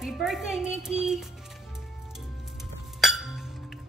Happy birthday, Mickey.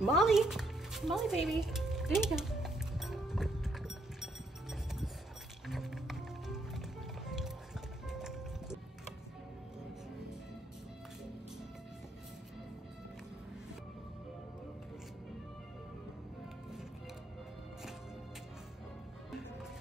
Molly. Molly, baby. There you go.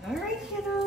All right, kiddos.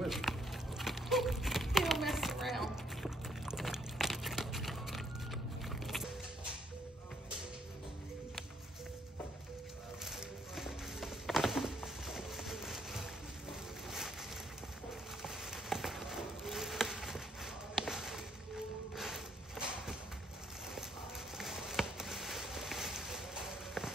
With it. They don't mess around.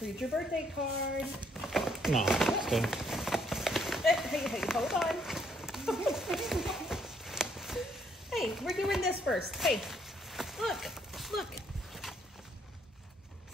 Read your birthday card. No, okay. Hey, hey, hey, hold on. hey, we're doing this first. Hey, look, look.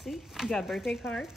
See, you got a birthday card?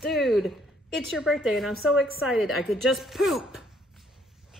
Dude, it's your birthday and I'm so excited I could just poop.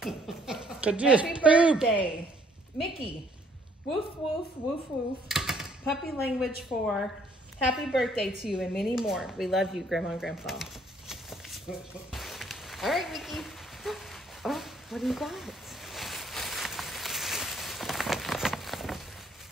Could just Happy poop. birthday. Mickey, woof, woof, woof, woof. Puppy language for happy birthday to you and many more. We love you, Grandma and Grandpa. All right, Mickey. Oh, what do you got?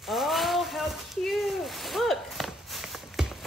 Oh, how cute. Look.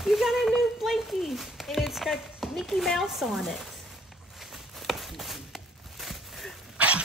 You got a new blankie and it's got Mickey Mouse on it.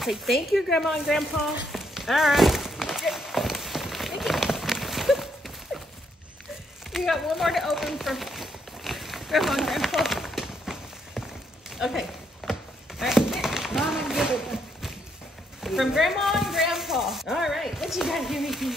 Say thank you, Grandma and Grandpa. All right. Mickey. You got one more to open for Grandma and Grandpa. Okay. All right. Mom, and give it. From Grandma and Grandpa. All right. What you got here, Mickey?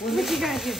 What you got here?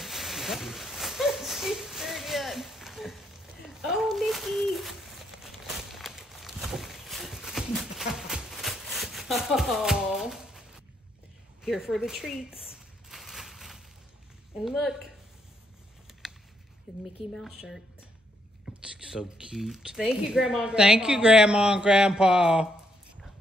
she sure did. Oh, Mickey. Oh. Here for the treats. And look. His Mickey Mouse shirt. It's so cute. Thank you, Grandma and Grandpa. Thank you, Grandma and Grandpa.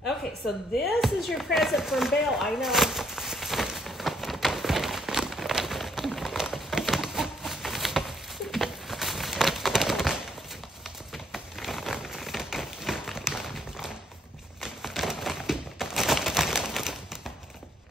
Okay, so this is your present from Belle. I know.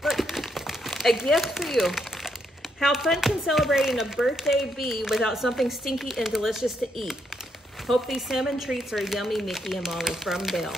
Look, a gift for you. How fun can celebrating a birthday be without something stinky and delicious to eat? Hope these salmon treats are yummy, Mickey and Molly from Belle.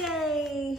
Yay!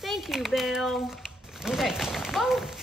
Thank you, Belle. Okay. Oh.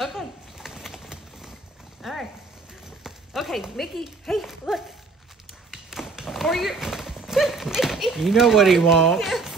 Okay. All right. Okay, Mickey. Hey, look. For your You know what he wants. Yes.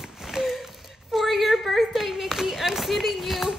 For your birthday, Mickey, I'm sending you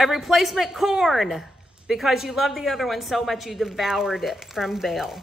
a replacement corn because you love the other one so much you devoured it from Belle.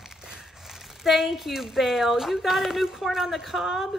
Thank you, Belle. You got a new corn on the cob?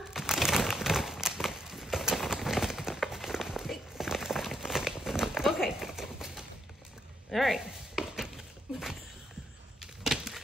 Okay. All right.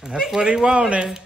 That's what he wanted.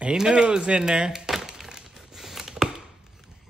He knew it was in there.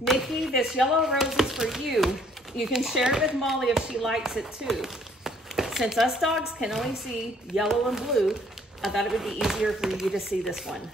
Mickey, this yellow rose is for you. You can share it with Molly if she likes it too. Since us dogs can only see yellow and blue, I thought it would be easier for you to see this one.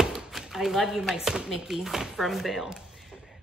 I love you, my sweet Mickey from Belle.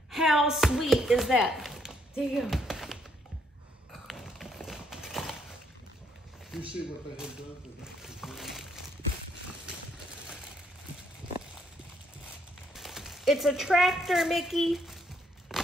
How sweet is that? There you you see what they had done to that? It's a tractor, Mickey.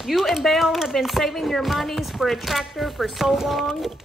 You and Belle have been saving your monies for a tractor for so long.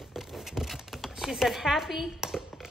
She said, happy,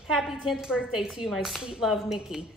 happy 10th birthday to you, my sweet love, Mickey.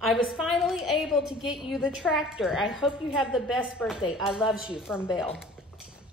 I was finally able to get you the tractor. I hope you have the best birthday. I loves you from Belle.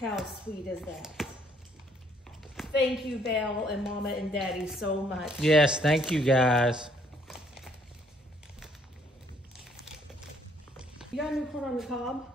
How sweet is that? Thank you, Belle and Mama and Daddy, so much. Yes, thank you guys. You got a new corn on the cob?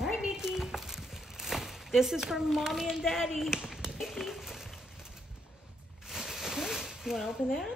All right, Mickey. This is from mommy and daddy. Okay, You want to open that?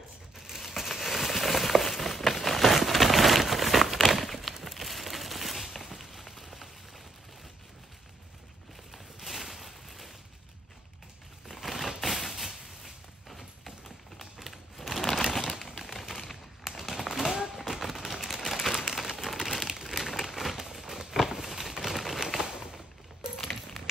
Look.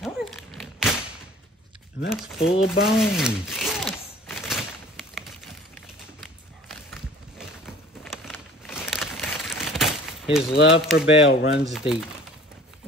Come on. And that's full of bones. Yes. His love for Belle runs deep.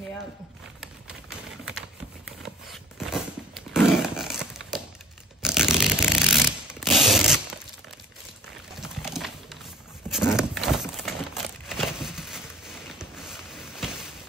Yeah.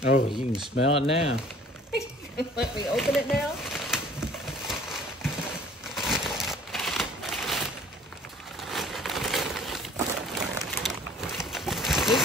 Oh, you can smell it now. Let me open it now.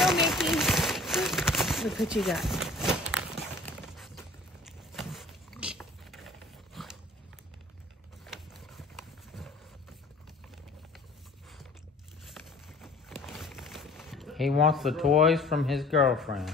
Go, Mickey. Look what you got. He wants the toys from his girlfriend.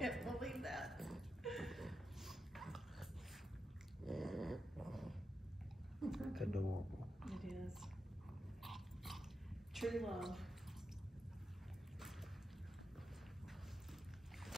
Can't believe that. That's adorable. It is. True love.